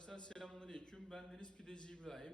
Arkadaşlar selamünaleyküm. Ben Deniz Pideci İbrahim.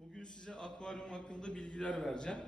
Bugün size akvaryum hakkında bilgiler vereceğim.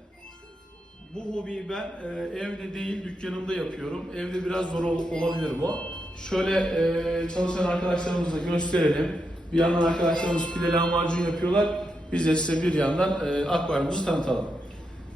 Bu hobiyi ben e, evde değil dükkanımda yapıyorum. Evde biraz zor ol- olabilir bu. Şöyle e, çalışan arkadaşlarımızla gösterelim. Bir yandan arkadaşlarımız pide lahmacun yapıyorlar. Biz de size bir yandan e, akvaryumumuzu tanıtalım.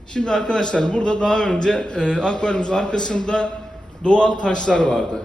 Şimdi arkadaşlar burada daha önce e, akvaryumumuzun arkasında doğal taşlar vardı.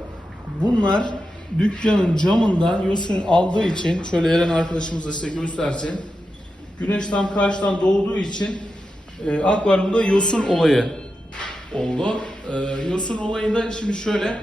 Bunlar dükkanın camından yosun aldığı için şöyle Eren arkadaşımız da size göstersin. Güneş tam karşıdan doğduğu için e, akvaryumda yosun olayı oldu. E, yosun olayında şimdi şöyle e,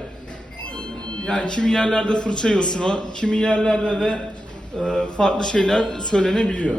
yani kimi yerlerde fırça yosunu, kimi yerlerde de e, farklı şeyler söylenebiliyor.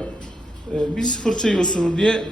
E, biz fırça yosunu diye e,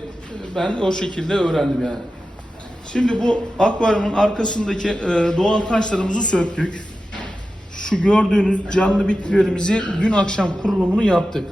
ben o şekilde öğrendim yani. Şimdi bu akvaryumun arkasındaki e, doğal taşlarımızı söktük. Şu gördüğünüz canlı bitkilerimizi dün akşam kurulumunu yaptık.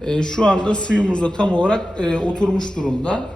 E, şu anda suyumuz da tam olarak e, oturmuş durumda.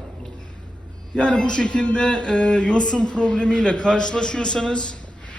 Yani bu şekilde e, yosun problemiyle karşılaşıyorsanız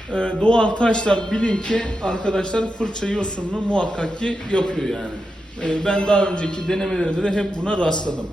e, doğal taşlar bilin ki arkadaşlar fırça yosununu muhakkak ki yapıyor yani. E, ben daha önceki denemelerimde de hep buna rastladım.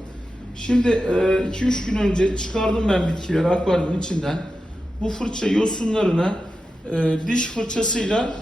Şimdi 2-3 gün önce çıkardım ben bitkileri akvaryumun içinden. Bu fırça yosunlarını e, diş fırçasıyla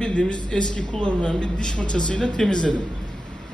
bildiğimiz eski kullanılmayan bir diş fırçasıyla temizledim.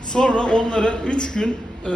Sonra onları 3 gün e,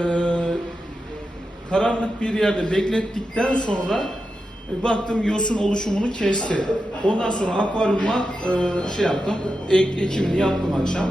karanlık bir yerde beklettikten sonra e, baktım yosun oluşumunu kesti. Ondan sonra akvaryuma e, şey yaptım, ek, ekimini yaptım akşam.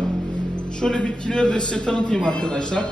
Şöyle bitkileri de size tanıtayım arkadaşlar.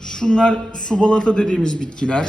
Şunlar subalata dediğimiz bitkiler.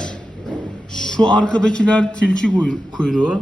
Şu arkadakiler tilki kuy- kuyruğu.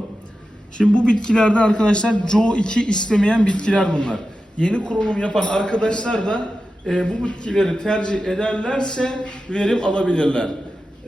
Şimdi bu bitkilerde arkadaşlar CO2 istemeyen bitkiler bunlar. Yeni kurulum yapan arkadaşlar da e, bu bitkileri tercih ederlerse verim alabilirler.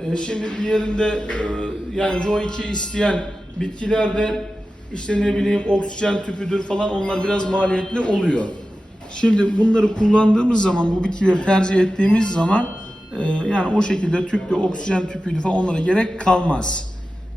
E, şimdi diğerinde e, yani CO2 isteyen bitkilerde işte ne bileyim oksijen tüpüdür falan onlar biraz maliyetli oluyor. Şimdi bunları kullandığımız zaman bu bitkileri tercih ettiğimiz zaman e, yani o şekilde tüptü, oksijen tüpüydü falan onlara gerek kalmaz.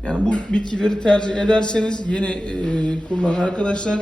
Yani bu bitkileri tercih ederseniz yeni e, kullanan arkadaşlar,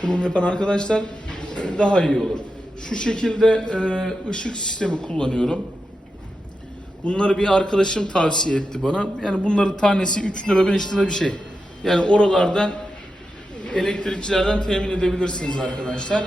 kurulum yapan arkadaşlar e, daha iyi olur. Şu şekilde e, ışık sistemi kullanıyorum. Bunları bir arkadaşım tavsiye etti bana. Yani bunların tanesi 3 lira 5 lira bir şey. Yani oralardan elektrikçilerden temin edebilirsiniz arkadaşlar.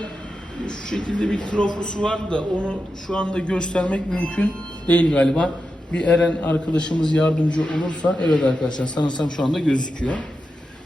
Şu şekilde bir trofrusu var da onu şu anda göstermek mümkün değil galiba. Bir Eren arkadaşımız yardımcı olursa evet arkadaşlar sanırsam şu anda gözüküyor.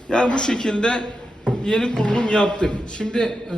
Yani bu şekilde yeni kurulum yaptık. Şimdi e,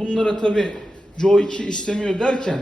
bunlara tabi CO2 istemiyor derken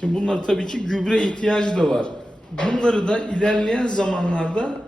şimdi bunlar tabii ki gübre ihtiyacı da var. Bunları da ilerleyen zamanlarda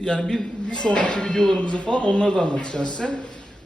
yani bir, bir sonraki videolarımızda falan onları da anlatacağız size.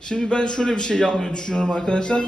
Şimdi ben şöyle bir şey yapmayı düşünüyorum arkadaşlar.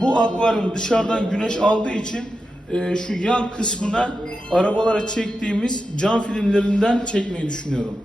Bu akvaryum dışarıdan güneş aldığı için e, şu yan kısmına arabalara çektiğimiz cam filmlerinden çekmeyi düşünüyorum.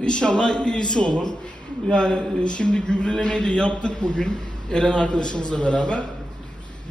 E, İnşallah iyisi olur. Yani e, şimdi gübrelemeyi de yaptık bugün Eren arkadaşımızla beraber.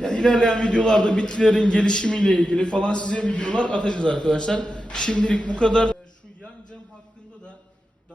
Yani ilerleyen videolarda bitkilerin gelişimiyle ilgili falan size videolar atacağız arkadaşlar. Şimdilik bu kadar. E, Şu yan cam hakkında da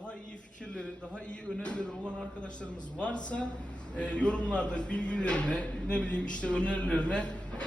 daha iyi fikirleri, daha iyi önerileri olan arkadaşlarımız varsa e, yorumlarda bilgilerini, ne bileyim işte önerilerini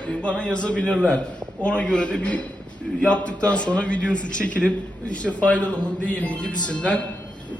e, bana yazabilirler. Ona göre de bir e, yaptıktan sonra videosu çekilip işte faydalı mı değil mi gibisinden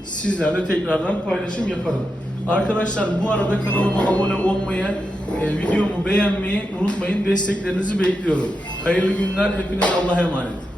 sizlerle tekrardan paylaşım yaparım. Arkadaşlar bu arada kanalıma abone olmayı, e, videomu beğenmeyi unutmayın. Desteklerinizi bekliyorum. Hayırlı günler. Hepiniz Allah'a emanet.